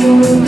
Thank you.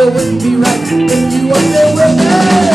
there would be right if you were there with me.